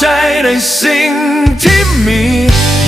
ใจในสิ่งที่มี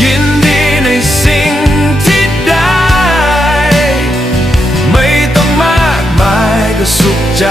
ยินดีในสิ่งที่ได้ ไม่ต้องมากมายก็สุขใจ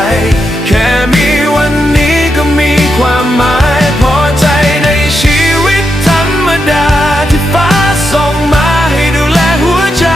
แค่มีวันนี้ก็มีความหมาย พอใจในชีวิตธรรมดาที่ฟ้าส่งมาให้ดูแลหัวใจ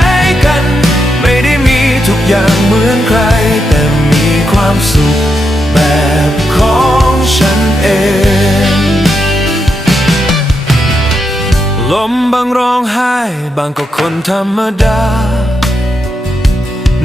กัน ไม่ได้มีทุกอย่างเหมือนใคร แต่มีความสุข ลมบางร้องไห้ บางก็คนธรรมดา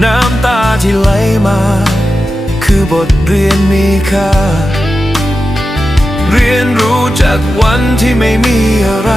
น้ำตาที่ไหลมา คือบทเรียนมีค่า เรียนรู้จากวันที่ไม่มีอะไร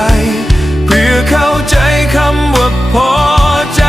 เพื่อเข้าใจคำว่าพอใจ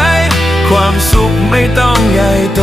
ความสุขไม่ต้องใหญ่โต